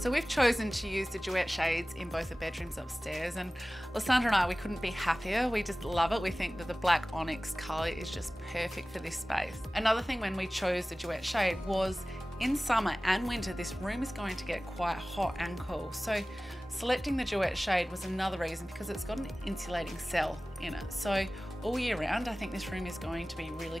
So we've chosen to use the Duette shades in both the bedrooms upstairs and Lysandra and I, we couldn't be happier. We just love it. We think that the black onyx colour is just perfect for this space. Another thing when we chose the Duette shade was in summer and winter, this room is going to get quite hot and cool. So selecting the Duette shade was another reason because it's got an insulating cell in it. So all year round, I think this room is going to be really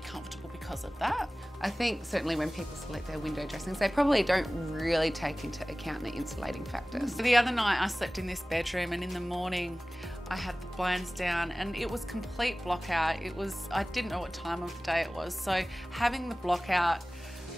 comfortable because of that. I think certainly when people select their window dressings, they probably don't really take into account the insulating factors. So The other night I slept in this bedroom and in the morning I had the blinds down and it was complete block out. It was, I didn't know what time of the day it was. So having the block out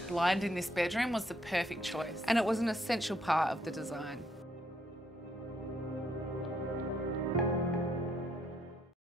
blind in this bedroom was the perfect choice. And it was an essential part of the design.